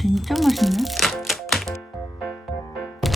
진짜 맛있네.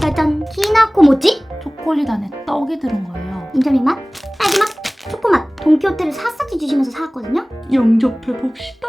짜잔 키나코 모찌 초콜릿 안에 떡이 들은 거예요. 인절미 맛, 딸기 맛, 초코 맛 돈키호테를 샅샅이 주시면서 사왔거든요 영접해 봅시다.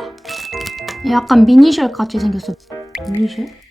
약간 미니쉘 같이 생겼어. 미니쉘?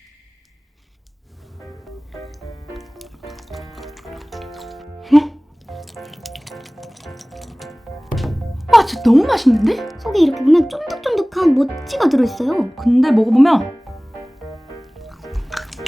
와 아, 진짜 너무 맛있는데? 속에 이렇게 보면 쫀득쫀득한 모찌가 들어있어요 근데 먹어보면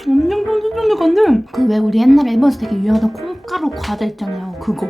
엄청 쫀득쫀득한데 그 왜 우리 옛날에 일본에서 되게 유명하던 콩가루 과자 있잖아요. 그거.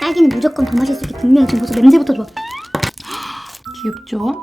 딸기는 무조건 더 맛있을 게 분명히 지금 벌써 냄새부터 좋아. 귀엽죠?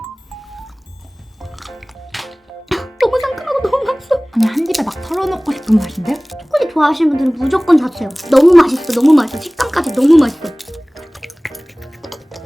너무 상큼하고 너무 맛있어. 그냥 한 입에 막 털어놓고 싶은 맛인데? 초콜릿 좋아하시는 분들은 무조건 다 드세요. 너무 맛있어 너무 맛있어. 식감까지 너무 맛있어.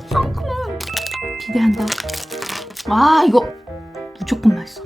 상큼해. 기대한다. 와 이거 무조건 맛있어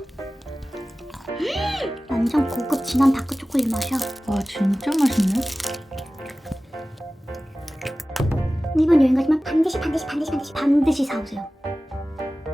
완전 고급 진한 다크 초콜릿 맛이야. 와 진짜 맛있네. 이번 여행 가시면 반드시 반드시 반드시 반드시 반드시 사오세요